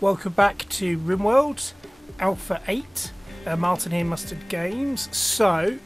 welcome back to RimWorld Alpha 8. Uh, Martin here, Mustard Games. So,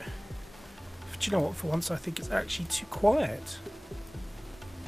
do you know what? For once, I think it's actually too quiet.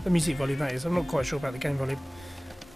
The music volume, that is. I'm not quite sure about the game volume.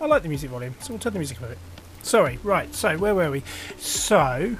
I like the music volume, so we'll turn the music up a bit. Sorry, right, so where were we? So,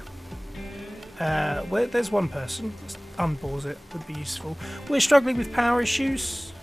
uh, where, there's one person. Let's unpause it, would be useful. We're struggling with power issues.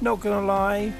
Not gonna lie.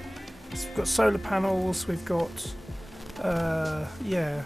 We've got solar panels, we've got, uh, yeah,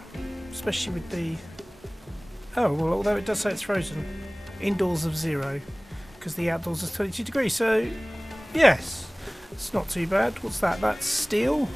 especially with the, oh, well, although it does say it's frozen, indoors of zero, because the outdoors is 22 degrees, so, yes, it's not too bad. What's that? That's steel.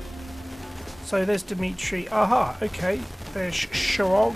So there's Dimitri. Aha, okay. There's Shorog.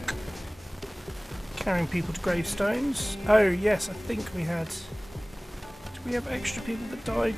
Carrying people to gravestones. Oh, yes, I think we had... Do we have extra people that died?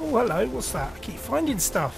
Oh, hello, what's that? I keep finding stuff.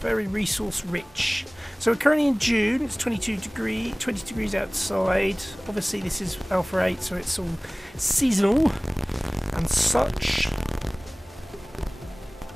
Very resource rich. So we're currently in June, it's 22 degree, 20 degrees outside. Obviously this is Alpha 8, so it's all seasonal and such.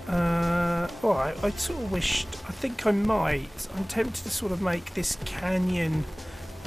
Uh, oh, I, I sort of wished, I think I might, I'm tempted to sort of make this canyon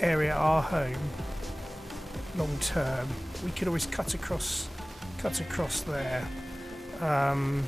area our home long term. We could always cut across, cut across there. Um,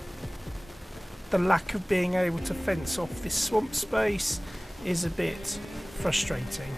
the lack of being able to fence off this swamp space is a bit frustrating.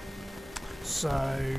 So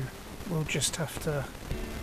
we'll just have to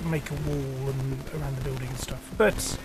make a wall and around the building and stuff. But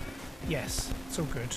yes, it's all good.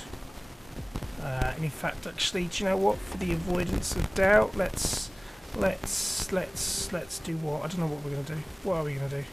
Uh, and in fact, actually, do you know what? For the avoidance of doubt, let's let's let's let's do what? I don't know what we're going to do. What are we going to do?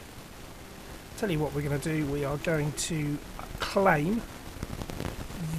Tell you what we're going to do. We are going to claim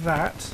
that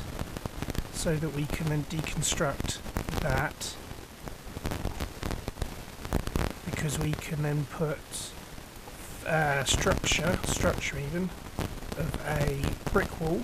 so that we can then deconstruct that because we can then put uh, structure, structure even, of a brick wall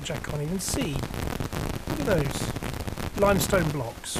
which I can't even see. Look at those. Limestone blocks.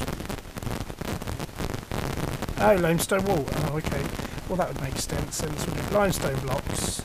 Oh, limestone wall. Oh, okay. Well, that would make sense. Sense limestone blocks.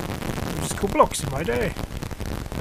Just called blocks in my day.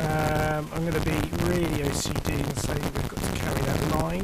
Um, I'm going to be really OCD and say we've got to carry that line,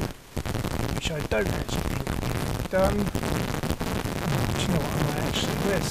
which I don't actually think we've done. Do you know what I might actually this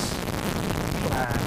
plan?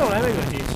Oh no, maybe I did.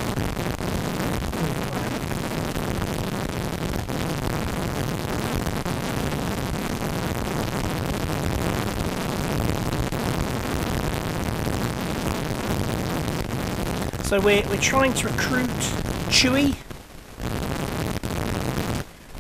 So we're, we're trying to recruit Chewie,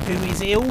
who is ill,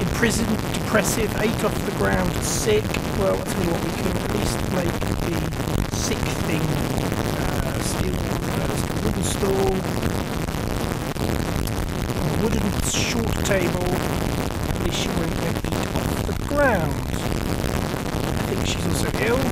imprisoned, depressive, ate off the ground, sick. Well, I'll tell you what, we can at least make the sick thing uh, steel uh, wooden stool, a wooden short table. At least she won't get eat off the ground. I think she's also ill.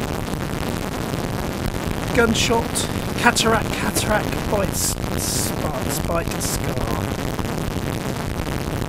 Gunshot, Cataract, cataract, bite, spot, spike, scar.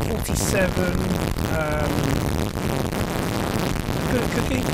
47. Um, good at cooking,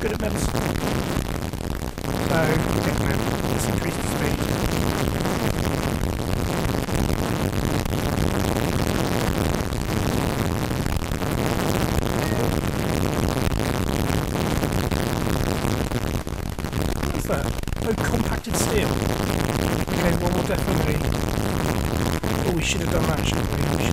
good at medicine. So, take that. Let's increase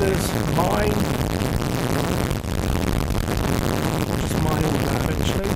orders, mine. Just mine all that eventually.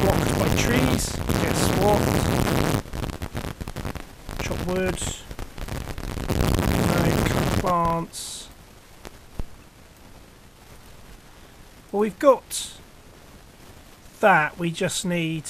Blocked by trees. Get swapped chop wood, no, plants. Well, we've got that. We just need.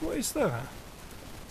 What is that?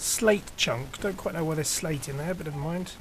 Slate chunk. Don't quite know why there's slate in there, but never mind.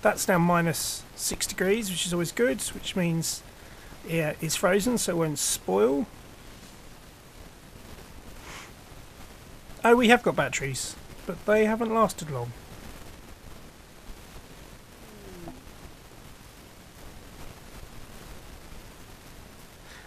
That's now minus six degrees, which is always good, which means yeah, it's frozen, so it won't spoil. Oh, we have got batteries, but they haven't lasted long.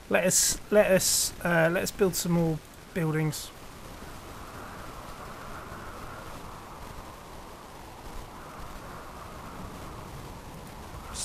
let us let us uh, let us build some more buildings.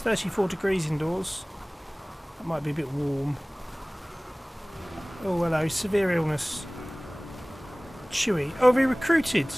It's 34 degrees indoors. That might be a bit warm. Oh, hello. Severe illness. Chewy. Oh, we recruited.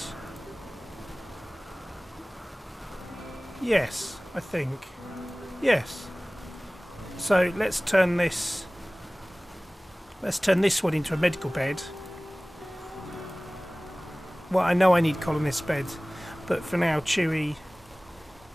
Yes, I think. Yes. So let's turn this. Let's turn this one into a medical bed. Well, I know I need colonist bed, but for now, Chewy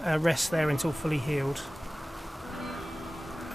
uh, rest there until fully healed.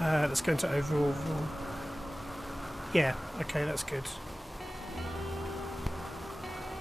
Uh, let's go into overall. Yeah, okay, that's good.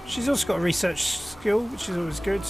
She's also got a research skill, which is always good.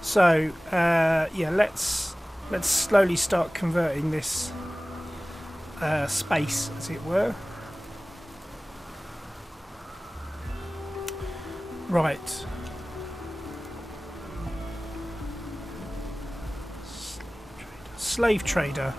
So, uh, yeah, let's let's slowly start converting this uh, space, as it were. Right. Slave trader.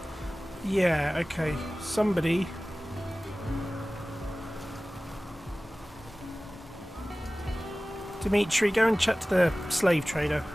Yeah, okay. Somebody. Dimitri, go and chat to the slave trader.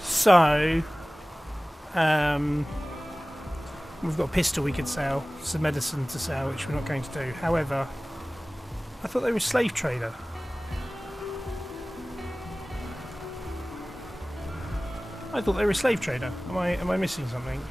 So, um, we've got a pistol we could sell, some medicine to sell, which we're not going to do. However, I thought they were slave trader. I thought they were a slave trader. Am I am I missing something?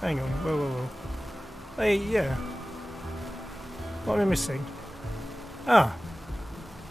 Hang on. Whoa, whoa, whoa. Hey, yeah. What am I missing? Ah.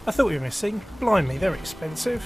I thought we were missing. Blind me, they're expensive.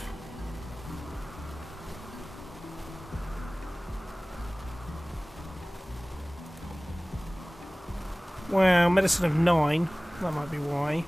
Wow, medicine of 9. That might be why.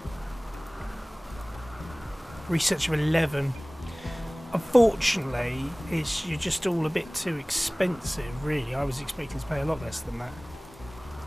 Research of 11. Unfortunately, it's you're just all a bit too expensive, really. I was expecting to pay a lot less than that.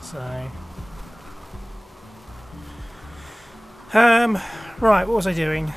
So... Um, right, what was I doing?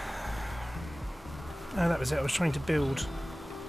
Oh, that was it. I was trying to build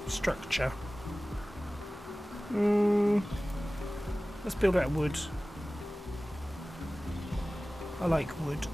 structure. Mm, let's build out wood. I like wood.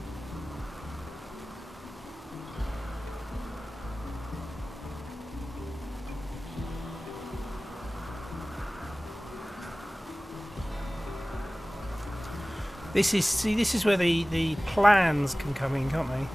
This is see this is where the the plans can come in, can't they?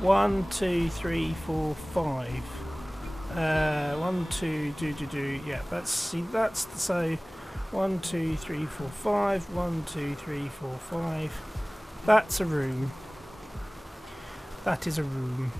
One, two, three, four, five. Uh, one, two, do do do. Yeah, that's see that's so. One, two, three, four, five. One, two, three, four, five. That's a room. That is a room.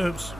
Oops.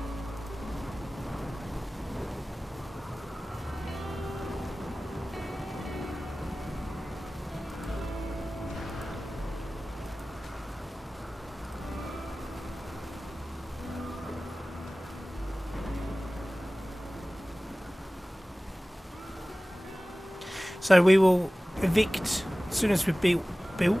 So we will evict as soon as we've built, built,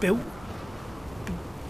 built,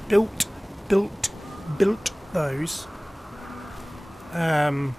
built, built, built those. Um,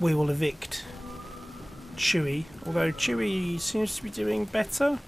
we will evict Chewy, although Chewy seems to be doing better,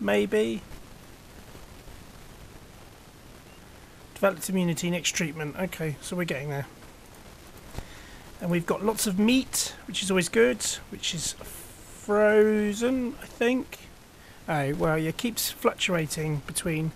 maybe. Developed immunity next treatment. Okay, so we're getting there. And we've got lots of meat, which is always good, which is frozen, I think. Oh, well, yeah, keeps fluctuating between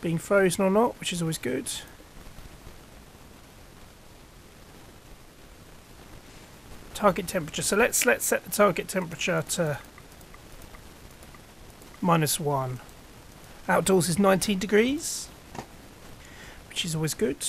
being frozen or not, which is always good. Target temperature. So let's let's set the target temperature to minus one. Outdoors is 19 degrees, which is always good.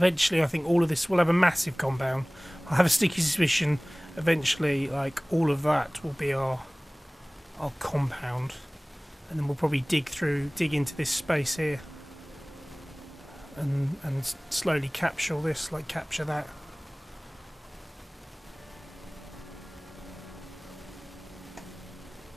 Eventually, I think all of this will have a massive compound. I have a sticky suspicion eventually, like, all of that will be our our compound. And then we'll probably dig through, dig into this space here. And, and slowly capture all this, like capture that.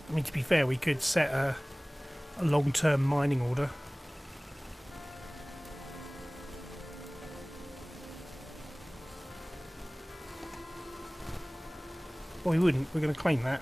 I mean, to be fair, we could set a, a long-term mining order. Well, we wouldn't. We're going to claim that.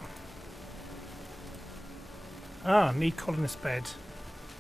Ah, need colonist bed.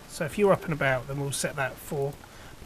So if you're up and about, then we'll set that for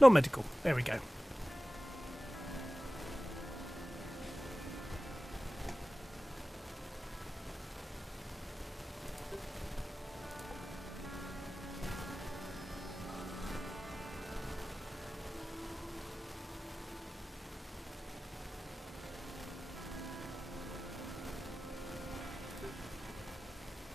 non-medical. There we go.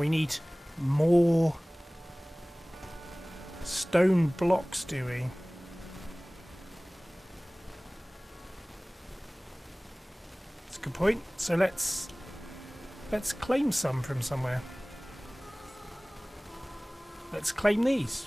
We need more stone blocks, do we? That's a good point. So let's let's claim some from somewhere. Let's claim these.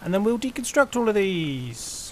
And then we'll deconstruct all of these.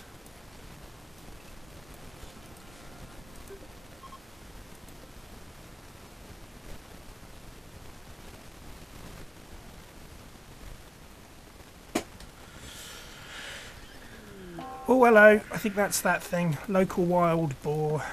Oh, hello. I think that's that thing. Local wild boar.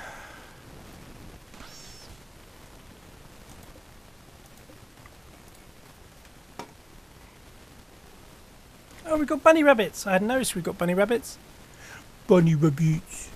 Oh, we've got bunny rabbits. I hadn't noticed we've got bunny rabbits. Bunny rabbits.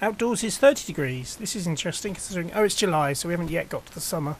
Outdoors is 30 degrees. This is interesting considering... Oh, it's July, so we haven't yet got to the summer.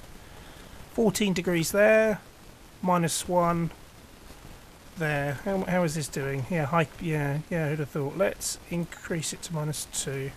14 degrees there. Minus 1 there. How, how is this doing? Yeah, high, yeah, yeah, who'd have thought. Let's increase it to minus 2.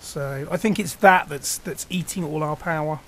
So, I think it's that that's, that's eating all our power.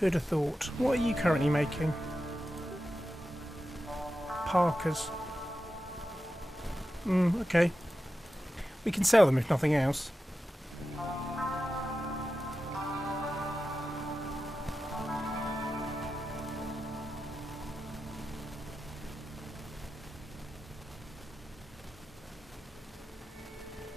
Who'd have thought? What are you currently making? Parkas. Hmm, okay. We can sell them if nothing else.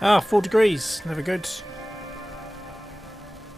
Ah, four degrees. Never good.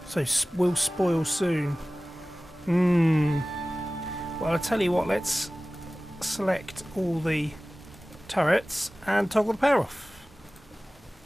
So we'll spoil soon. Hmm. Well, I'll tell you what. Let's select all the turrets and toggle the power off.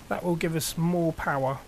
That will give us more power.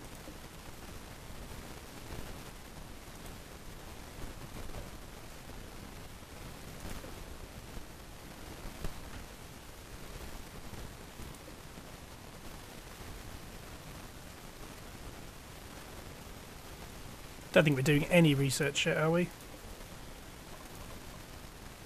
Don't think we're doing any research yet, are we?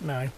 No.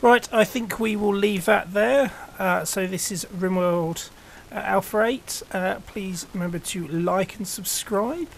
Right, I think we will leave that there. Uh, so this is RimWorld uh, Alpha 8. Uh, please remember to like and subscribe.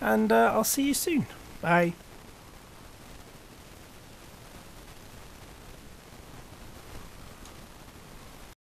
And uh, I'll see you soon. Bye.